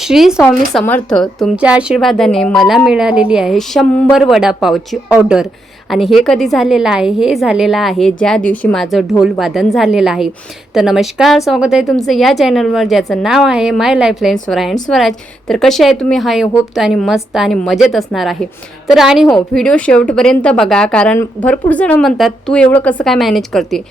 श्री स्वामी समर्थ तुमच्या आशीर्वादाने मला मिळालेली आहे शंभर वडापावची ऑर्डर. आणि हे कधी झालेलं आहे? हे झालेलं आहे ज्या दिवशी माझं ढोल वादन झालेलं आहे. तर नमस्कार स्वागत आहे तुमचं या चॅनलवर ज्याचं नाव आहे my life line Swara and Swaraj तर कसे आहे तुम्ही? हाय होप आणि मस्त आणि मजेत असणार आहे. तर आणि हो व्हिडिओ शेवटपर्यंत बघा कारण भरपूर जणं म्हणतात तू एवढं कसं काय मॅनेज करते?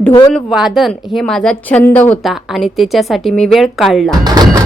ढोल वादन हे माझा छंद होता आणि त्याच्यासाठी मी वेळ काढला.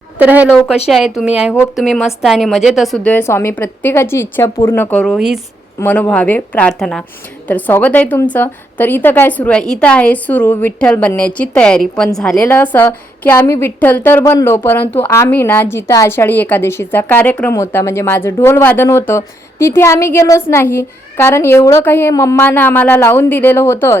तर हॅलो कसे आहे तुम्ही? आय होप तुम्ही मस्त आणि मजेत असू दे स्वामी प्रत्येकाची इच्छा पूर्ण करू हीच मनोभावे प्रार्थना. तर स्वागत आहे तुमचं. तर इथं काय सुरू आहे? इथं आहे सुरू विठ्ठल बनण्याची तयारी. पण झालेलं असं की आम्ही विठ्ठल तर बनलो परंतु आम्ही ना जिथं आषाढी एकादशीचा कार्यक्रम होता म्हणजे माझं ढोल वादन होतं तिथे आम्ही गेलोच नाही. कारण एवढं काही मम्मानं आम्हाला लावून दिलेलं होतं.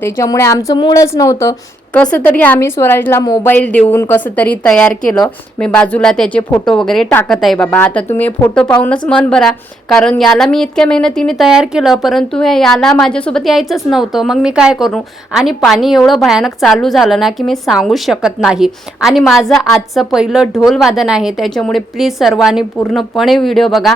त्याच्यामुळे आमचं मूळच नव्हतं. कसं तरी आम्ही स्वराजला मोबाईल देऊन कसं तरी तयार केलं. मी बाजूला त्याचे फोटो वगैरे टाकत आहे बाबा. आता तुम्ही फोटो पाहूनच मन भरा. कारण याला मी इतक्या मेहनतीने तयार केलं परंतु हे- याला माझ्यासोबत यायचंच नव्हतं. मग मी काय करू? आणि पाणी एवढं भयानक चालू झालं ना की मी सांगू शकत नाही. आणि माझं आजचं पहिलं ढोलवादन आहे. त्याच्यामुळे प्लीज सर्वांनी पूर्णपणे व्हिडिओ बघा.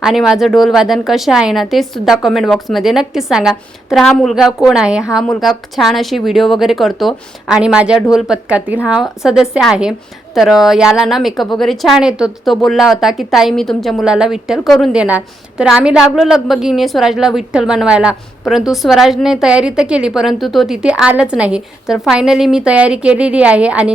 आणि माझं ढोलवादन कसं आहे ना ते सुद्धा कमेंट बॉक्समध्ये नक्कीच सांगा. तर हा मुलगा कोण आहे? हा मुलगा छान अशी व्हिडिओ वगैरे करतो. आणि माझ्या ढोल पथकातील हा सदस्य आहे. तर याला ना मेकअप वगैरे छान येतो. तो बोलला होता की ताई मी तुमच्या मुलाला विठ्ठल करून देणार. तर आम्ही लागलो लगबगीने स्वराजला विठ्ठल बनवायला. परंतु स्वराजने तयारी तर केली परंतु तो तिथे आलाच नाही. तर फायनली मी तयारी केलेली आहे आणि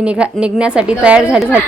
निघा निघण्यासाठी तयार झाली. झाली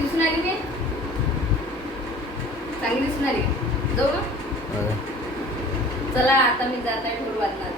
दिसून आली चांगली दिसून आली जाऊ मग? चला आता मी जात आहे ढोल वाजणार.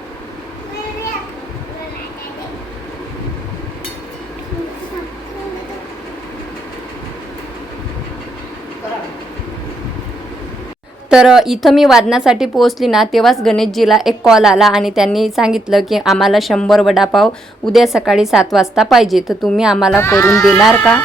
तर इथं मी वादनासाठी पोहोचली ना तेव्हाच गणेशजीला एक कॉल आला आणि त्यांनी सांगितलं की आम्हाला शंभर वडापाव उद्या सकाळी सात वाजता पाहिजे. तर तुम्ही आम्हाला करून देणार का?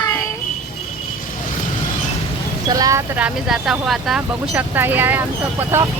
चला तर आम्ही जात आहो आता. बघू शकता हे आहे आमचं पथक.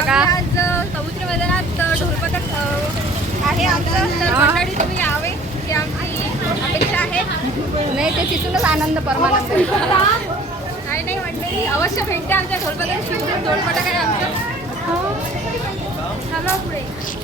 का? आज समुद्र मैदानात ढोलपथक अ, आहे आमचं. तर. मंडळी तुम्ही यावे ही आमची अपेक्षा आहे. नाही ते तिथूनच आनंद परमानंद. काही नाही मंडळी अवश्य भेटते आमच्या ढोलपथक शिवून ढोलपथक आहे आमचं.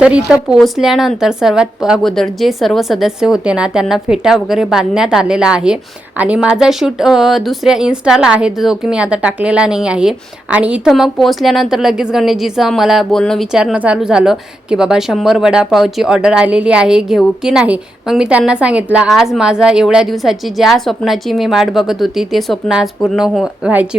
तर इथं पोहोचल्यानंतर सर्वात अगोदर जे सर्व सदस्य होते ना त्यांना फेटा वगैरे बांधण्यात आलेला आहे. आणि माझा शूट दुसऱ्या इन्स्टाला आहे जो की मी आता टाकलेला नाही आहे. आणि इथं मग पोहोचल्यानंतर लगेच गणेशजीचं मला बोलणं विचारणं चालू झालं की बाबा शंभर वडापावची ऑर्डर आलेली आहे घेऊ की नाही? मग मी त्यांना सांगितलं आज माझा एवढ्या दिवसाची ज्या स्वप्नाची मी वाट बघत होती ते स्वप्न आज पूर्ण हो व्हायची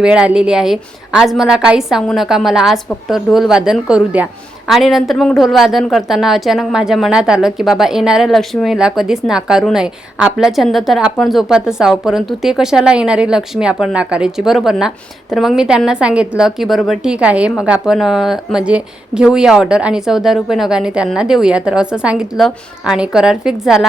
वेळ आलेली आहे. आज मला काहीच सांगू नका मला आज फक्त ढोल वादन करू द्या. आणि नंतर मग ढोलवादन करताना अचानक माझ्या मनात आलं की बाबा येणाऱ्या लक्ष्मीला कधीच नाकारू नये. आपला छंद तर आपण जोपातच आहो परंतु ते कशाला येणारी लक्ष्मी आपण नाकारायची? बरोबर ना? तर मग मी त्यांना सांगितलं की बरोबर ठीक आहे. मग आपण म्हणजे घेऊया ऑर्डर आणि चौदा रुपये नगाने त्यांना देऊया. तर असं सांगितलं आणि करार फिक्स झाला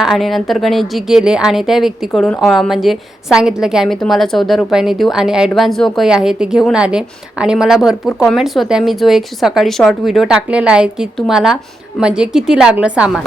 आणि नंतर गणेशजी गेले आणि त्या व्यक्तीकडून म्हणजे सांगितलं की आम्ही तुम्हाला चौदा रुपयांनी देऊ आणि ॲडव्हान्स जो काही आहे ते घेऊन आले. आणि मला भरपूर कॉमेंट्स होत्या. मी जो एक सकाळी शॉर्ट व्हिडिओ टाकलेला आहे की तुम्हाला म्हणजे किती लागलं सामान?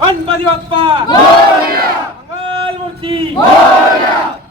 गणपती बाप्पा.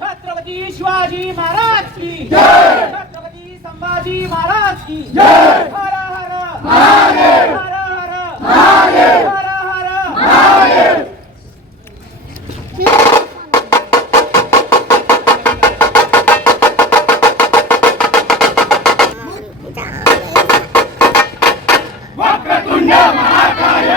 छत्रपती शिवाजी महाराज की. छत्रपती संभाजी महाराज की.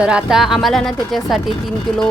तर आता आम्हाला ना त्याच्यासाठी तीन किलो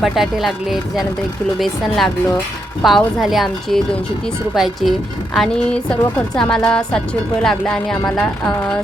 बटाटे लागले त्याच्यानंतर एक किलो बेसन लागलं पाव झाले आमचे दोनशे तीस रुपयाचे आणि सर्व खर्च आम्हाला सातशे रुपये लागला आणि आम्हाला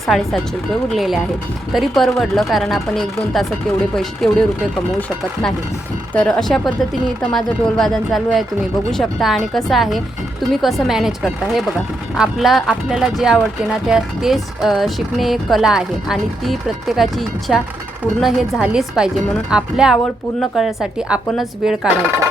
साडेसातशे रुपये उरलेले आहेत. तरी परवडलं कारण आपण एक दोन तासात तेवढे पैसे तेवढे रुपये कमवू शकत नाही. तर अशा पद्धतीने इथं माझं ढोलवादन चालू आहे. तुम्ही बघू शकता आणि कसं आहे तुम्ही कसं मॅनेज करता हे बघा. आपला आपल्याला जे आवडते ना त्या तेच शिकणे एक कला आहे आणि ती प्रत्येकाची इच्छा पूर्ण हे झालीच पाहिजे म्हणून आपल्या आवड पूर्ण करण्यासाठी आपणच वेळ काढायचा.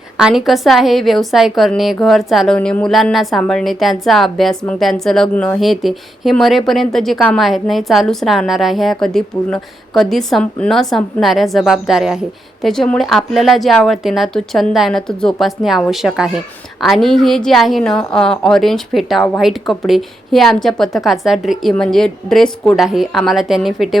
आणि कसं आहे व्यवसाय करणे घर चालवणे मुलांना सांभाळणे त्यांचा अभ्यास मग त्यांचं लग्न हे ते हे मरेपर्यंत जे कामं आहेत ना हे चालूच राहणार आहे. ह्या कधी पूर्ण कधी संप न संपणाऱ्या जबाबदाऱ्या आहे. त्याच्यामुळे आपल्याला जे आवडते ना तो छंद आहे ना तो जोपासणे आवश्यक आहे. आणि हे जे आहे ना ऑरेंज फेटा व्हाईट कपडे हे आमच्या पथकाचा ड्रे म्हणजे ड्रेस कोड आहे. आम्हाला त्यांनी फेटे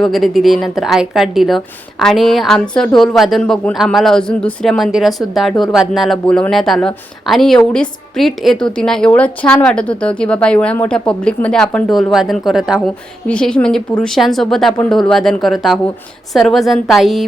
वगैरे दिले नंतर आय कार्ड दिलं. आणि आमचं ढोल वादन बघून आम्हाला अजून दुसऱ्या मंदिरातसुद्धा ढोल वादनाला बोलवण्यात आलं. आणि एवढी स्प्रिट येत होती ना एवढं छान वाटत होतं की बाबा एवढ्या मोठ्या पब्लिकमध्ये आपण ढोलवादन करत आहोत. विशेष म्हणजे पुरुषांसोबत आपण ढोलवादन करत आहोत. सर्वजण ताई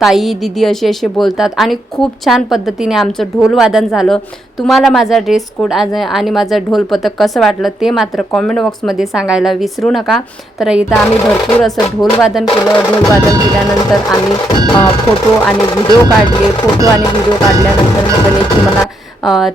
ताई दिदी असे असे बोलतात आणि खूप छान पद्धतीने आमचं ढोलवादन झालं. तुम्हाला माझा ड्रेस कोड आज आणि माझं ढोल पथक कसं वाटलं ते मात्र कॉमेंट बॉक्समध्ये सांगायला विसरू नका. तर इथं आम्ही भरपूर असं ढोलवादन केलं. ढोलवादन केल्यानंतर आम्ही फोटो आणि व्हिडिओ काढले. फोटो आणि व्हिडिओ काढल्यानंतर कंपनीची मला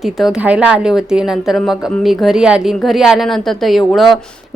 तिथं घ्यायला आले होते. नंतर मग मी घरी आली. घरी आल्यानंतर तर एवढं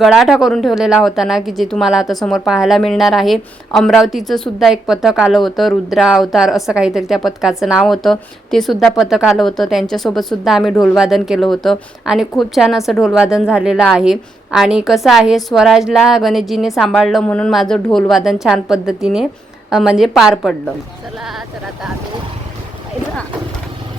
गळाटा करून ठेवलेला होता ना की जे तुम्हाला आता समोर पाहायला मिळणार आहे. अमरावतीचं सुद्धा एक पथक आलं होतं रुद्रा अवतार असं काहीतरी त्या पथकाचं नाव होतं. ते सुद्धा पथक आलं होतं. त्यांच्यासोबत सुद्धा आम्ही ढोलवादन केलं होतं. आणि खूप छान असं ढोलवादन झालेलं आहे. आणि कसं आहे स्वराजला गणेशजीने सांभाळलं म्हणून माझं ढोलवादन छान पद्धतीने म्हणजे पार पडलं. चला तर आता आम्ही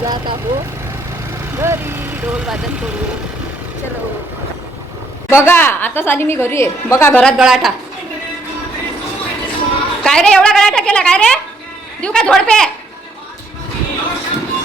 जात आहो. घरी ढोल वादन करू. चलो. बघा आताच आली मी घरी. आहे बघा घरात गळाठा. काय रे एवढा गळाठा केला काय रे? देऊ का झोडपे?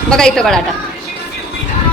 बघा इथं गळाठा.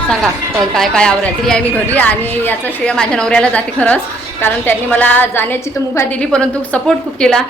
सांगा तर काय काय आवरा तरी आहे मी घरी आणि याचं श्रेय माझ्या नवऱ्याला जाते खरंच. कारण त्यांनी मला जाण्याची तर मुभा दिली परंतु सपोर्ट खूप केला.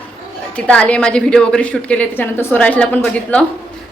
तिथं आले माझे व्हिडिओ वगैरे शूट केले. त्याच्यानंतर स्वराजला पण बघितलं.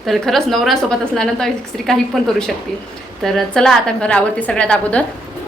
तर खरंच नवऱ्यासोबत असल्यानंतर स्त्री काही पण करू शकते. तर चला आता घर आवडते सगळ्यात अगोदर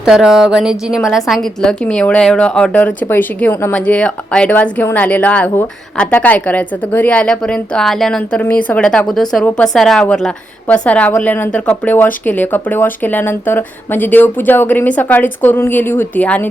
तर गणेशजीने मला सांगितलं की मी एवढं एवढं ऑर्डरचे पैसे घेऊन म्हणजे ॲडव्हान्स घेऊन आलेलो आहो. आता काय करायचं? तर घरी आल्यापर्यंत आल्यानंतर मी सगळ्यात अगोदर सर्व पसारा आवरला. पसारा आवरल्यानंतर कपडे वॉश केले. कपडे वॉश केल्यानंतर म्हणजे देवपूजा वगैरे मी सकाळीच करून गेली होती. आणि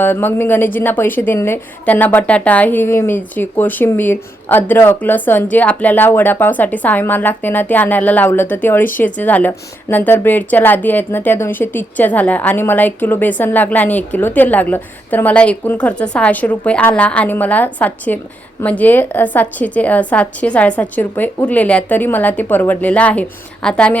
मग मी गणेशजींना पैसे दिले. त्यांना बटाटा हिरवी मिरची कोशिंबीर अद्रक लसण जे आपल्याला वडापावसाठी सामान लागते ना ते आणायला लावलं. तर ते अडीचशेचे झालं. नंतर ब्रेडच्या लादी आहेत ना त्या दोनशे तीसच्या झाल्या. आणि मला एक किलो किलो बेसन लागलं आणि एक किलो तेल लागलं. तर मला एकूण खर्च सहाशे रुपये आला आणि मला सातशे म्हणजे सातशेचे सातशे साडेसातशे रुपये उरलेले आहेत. तरी मला ते परवडलेलं आहे. आता आम्ही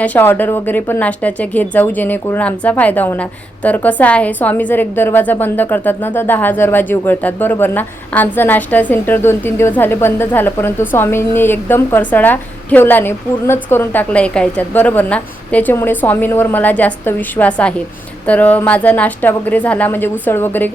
अशा ऑर्डर वगैरे पण नाश्त्याच्या घेत जाऊ जेणेकरून आमचा फायदा होणार. तर कसं आहे स्वामी जर एक दरवाजा बंद करतात ना तर दहा दरवाजे उघडतात. बरोबर ना? आमचा नाश्ता सेंटर दोन तीन दिवस झाले बंद झालं परंतु स्वामींनी एकदम करसडा ठेवला नाही. पूर्णच करून टाकला एका ह्याच्यात. बरोबर ना? त्याच्यामुळे स्वामींवर मला जास्त विश्वास आहे. तर माझा नाश्ता वगैरे झाला म्हणजे उसळ वगैरे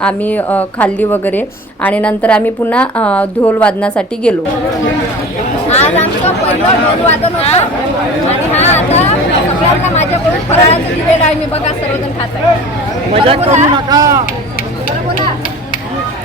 आम्ही खाल्ली वगैरे. आणि नंतर आम्ही पुन्हा ढोल वादनासाठी गेलो. आज आमचं पहिलं ढोल वादन होतं. आणि हा आता सगळ्यांना माझ्याकडून फराळाचं दिलेलं आहे मी बघा सर्वजण खात आहे मजाक करू नका. बोला.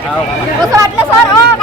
कसं वाटलं सर? सर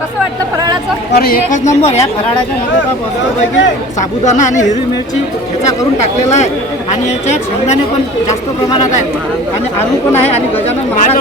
कसं वाटलं फराळाचं? अरे एकच नंबर. या फराळाच्या मध्ये तर मस्तपैकी साबुदाणा आणि हिरवी मिरची ठेचा करून टाकलेला आहे. आणि याच्यात शेंगदाणे पण जास्त प्रमाणात आहे आणि आलू पण आहे आणि गजानन महाराज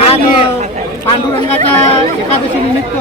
आज अ, पांडुरंगाच्या एकादशी निमित्त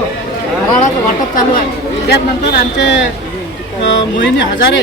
फराळाचं वाटप चालू आहे. त्याच्यानंतर आमचे मोहिनी हजारे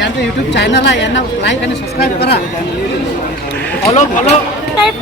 यांचं यूट्यूब चॅनल आहे. यांना लाईक आणि सबस्क्राईब करा. फॉलो फॉलो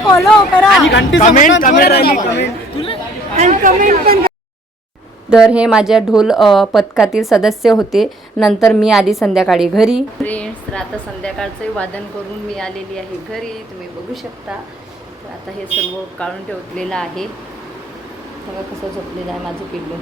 फॉलो करा. आणि घंटी कमेंट तर हे माझ्या ढोल पथकातील सदस्य होते. नंतर मी आली संध्याकाळी घरी. फ्रेंड्स तर आता संध्याकाळचं वादन करून मी आलेली आहे घरी. तुम्ही बघू शकता. तर आता हे सर्व काढून ठेवलेलं आहे. बघा कसं झोपलेलं आहे माझं पिल्लू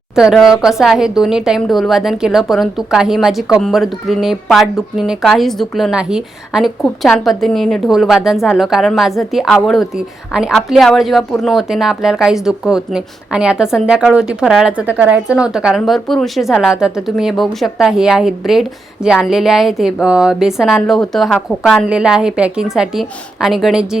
तर कसं आहे दोन्ही टाईम ढोलवादन केलं परंतु काही माझी कंबर दुखलीने पाठ दुखलीने काहीच दुखलं नाही. आणि खूप छान पद्धतीने ढोलवादन झालं कारण माझं ती आवड होती. आणि आपली आवड जेव्हा पूर्ण होते ना आपल्याला काहीच दुःख होत नाही. आणि आता संध्याकाळ होती फराळाचं तर करायचं नव्हतं कारण भरपूर उशीर झाला होता. तर तुम्ही हे बघू शकता हे आहेत ब्रेड जे आणलेले आहेत. हे बेसन आणलं होतं हा खोका आणलेला आहे पॅकिंगसाठी. आणि गणेशजी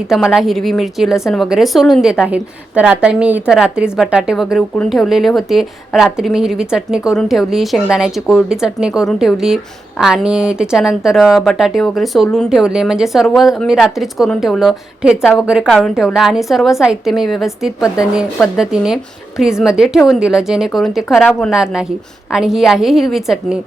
इथं मला हिरवी मिरची लसण वगैरे सोलून देत आहेत. तर आता मी इथं रात्रीच बटाटे वगैरे उकडून ठेवलेले होते. रात्री मी हिरवी चटणी करून ठेवली शेंगदाण्याची कोरडी चटणी करून ठेवली आणि त्याच्यानंतर बटाटे वगैरे सोलून ठेवले. म्हणजे सर्व मी रात्रीच करून ठेवलं ठेचा वगैरे काढून ठेवला आणि सर्व साहित्य मी व्यवस्थित पद्धती पद्धतीने फ्रीजमध्ये ठेवून दिलं जेणेकरून ते खराब होणार नाही. आणि ही आहे हिरवी चटणी.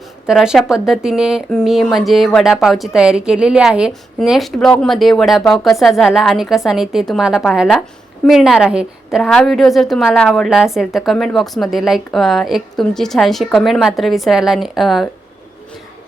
तर अशा पद्धतीने मी म्हणजे वडापावची तयारी केलेली आहे. नेक्स्ट ब्लॉगमध्ये वडापाव कसा झाला आणि कसा नाही ते तुम्हाला पाहायला मिळणार आहे. तर हा व्हिडिओ जर तुम्हाला आवडला असेल तर कमेंट बॉक्समध्ये लाईक एक तुमची छानशी कमेंट मात्र विसरायला नि-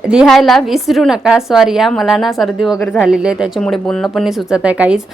लिहायला विसरू नका. सॉरी या मला ना सर्दी वगैरे झालेली आहे त्याच्यामुळे बोलणं पण नाही सुचत आहे काहीच.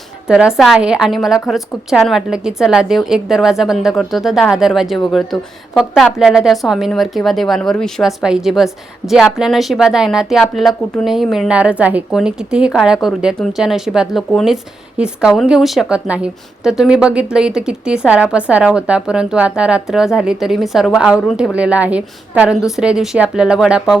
तर असं आहे आणि मला खरंच खूप छान वाटलं की चला देव एक दरवाजा बंद करतो तर दहा दरवाजे वगळतो. फक्त आपल्याला त्या स्वामींवर किंवा देवांवर विश्वास पाहिजे बस. जे आपल्या नशिबात आहे ना ते आपल्याला कुठूनही मिळणारच आहे. कोणी कितीही काळ्या करू द्या तुमच्या नशिबातलं कोणीच हिसकावून घेऊ शकत नाही. तर तुम्ही बघितलं इथं किती सारा पसारा होता परंतु आता रात्र झाली तरी मी सर्व आवरून ठेवलेलं आहे. कारण दुसऱ्या दिवशी आपल्याला वडापाव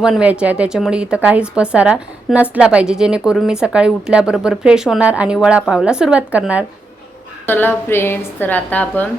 बनवायचे आहे त्याच्यामुळे इथं काहीच पसारा नसला पाहिजे. जेणेकरून मी सकाळी उठल्याबरोबर फ्रेश होणार आणि वडापावला सुरुवात करणार. चला फ्रेंड्स तर आता आपण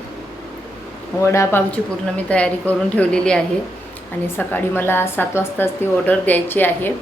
वडापावची पूर्ण मी तयारी करून ठेवलेली आहे. आणि सकाळी मला सात वाजताच ती ऑर्डर द्यायची आहे.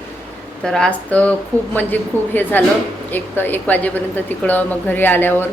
तर आज तर खूप म्हणजे खूप हे झालं. एक तर एक वाजेपर्यंत तिकडं मग घरी आल्यावर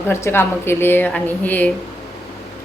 घरचे कामं केले आणि हे.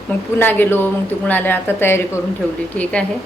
मग पुन्हा गेलो मग तिकडून आल्या आता तयारी करून ठेवली ठीक आहे?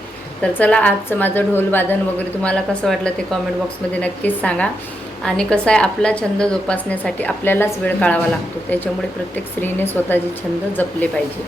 तर चला आजचं माझं ढोलवादन वगैरे तुम्हाला कसं वाटलं ते कॉमेंट बॉक्समध्ये नक्कीच सांगा. आणि कसं आहे आपला छंद जोपासण्यासाठी आपल्यालाच वेळ काढावा लागतो. त्याच्यामुळे प्रत्येक स्त्रीने स्वतःचे छंद जपले पाहिजे.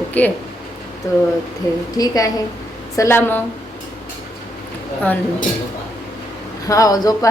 ओके? तर ते ठीक आहे. चला मग. हो झोपा.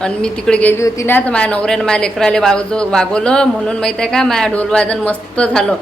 आणि मी तिकडे गेली होती ना तर माझ्या नवऱ्यानं माझ्या लेकराला वागो वागवलं. म्हणून माहीत आहे का माझ्या ढोलवादन मस्त झालं.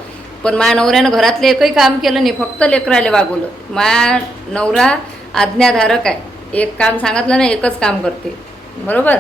पण माझ्या नवऱ्यानं घरातलं एकही काम केलं नाही फक्त लेकराला वागवलं. माझ्या नवरा आज्ञाधारक आहे. एक काम सांगितलं ना एकच काम करते. बरोबर?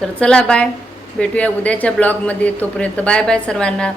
तर चला बाय. भेटूया उद्याच्या ब्लॉगमध्ये. तोपर्यंत बाय बाय सर्वांना.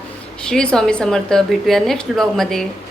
श्री स्वामी समर्थ. भेटूया नेक्स्ट ब्लॉगमध्ये